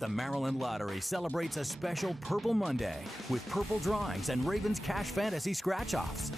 The Maryland Lottery celebrates a special Purple Monday with purple drawings and Ravens Cash Fantasy scratch offs.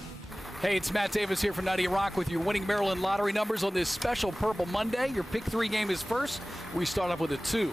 Hey, it's Matt Davis here from 98 Rock with your winning Maryland lottery numbers on this special Purple Monday. Your pick three game is first. We start off with a two.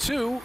Two.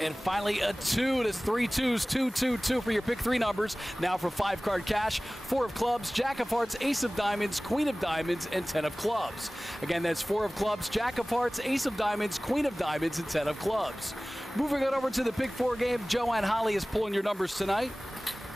And finally, a two. That's three twos, two, two, two for your pick three numbers. Now for five card cash, four of clubs, jack of hearts, ace of diamonds, queen of diamonds, and ten of clubs. Again, that's four of clubs, jack of hearts, ace of diamonds, queen of diamonds, and ten of clubs. Moving on over to the pick four game, Joanne Holly is pulling your numbers tonight.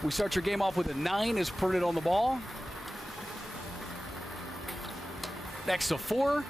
We start your game off with a nine is printed on the ball. Next to four.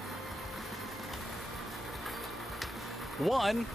One.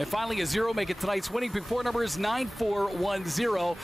And finally, a zero. Make it tonight's winning pick four number is 9410.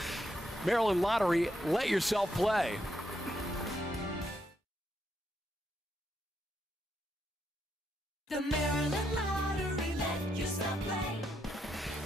Maryland Lottery, let yourself play. The Maryland Lottery let yourself play.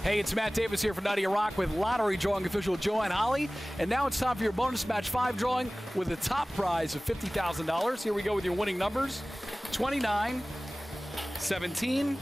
Hey, it's Matt Davis here for 98 Rock with lottery drawing official Joanne Holly. And now it's time for your bonus match five drawing with a top prize of $50,000. Here we go with your winning numbers 29, 17,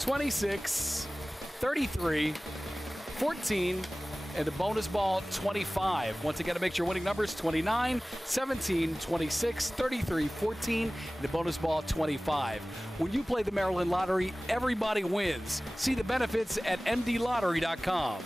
26, 33, 14, and the bonus ball 25. Once again, to make your winning numbers 29, 17, 26, 33, 14, and the bonus ball 25. When you play the Maryland Lottery, everybody wins. See the benefits at mdlottery.com.